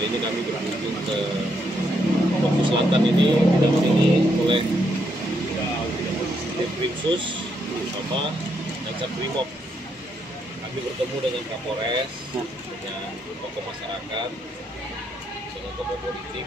ini kami berkunjung ke Lombok Selatan ini didampingi oleh Krimsus sama Dancer Brimob. Kami bertemu dengan Kapolres, dengan tokoh masyarakat, dengan tokoh politik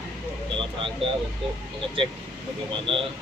dalam rangka untuk mengecek bagaimana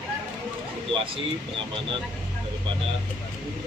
situasi pengamanan daripada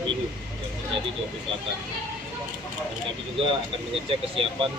pemilu yang terjadi di Lombok Selatan. Dan kami juga akan mengecek kesiapan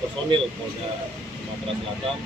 personil Polda Sumatera Selatan,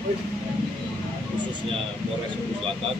khususnya Polres Lombok Selatan,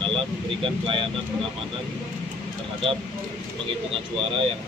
dalam memberikan pelayanan pengamanan terhadap penghitungan suara yang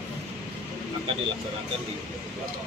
akan dilaksanakan di Selatan.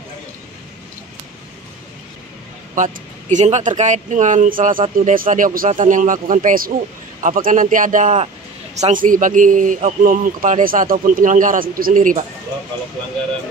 Pak, izin Pak terkait dengan salah satu desa di Oku Selatan yang melakukan PSU, apakah nanti ada sanksi bagi oknum kepala desa ataupun penyelenggara itu sendiri Pak? Kalau pelanggaran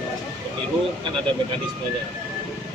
pemilu kan ada mekanismenya.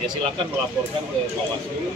Ya silakan melaporkan ke Bawaslu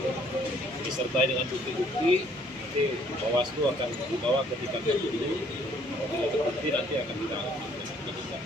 disertai dengan bukti-bukti. Nanti Bawaslu akan dibawa ke tingkat. Apabila terbukti nanti akan kita lakukan.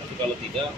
Tapi kalau tidak,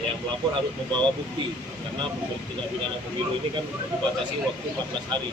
yang melapor harus membawa bukti karena tindak pidana pemilu ini kan dibatasi waktu 14 hari.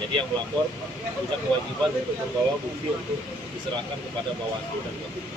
Jadi yang melapor punya kewajiban untuk membawa bukti untuk diserahkan kepada Bawaslu dan Bawaslu.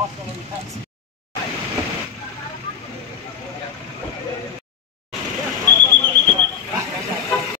iPhone and the Pepsi.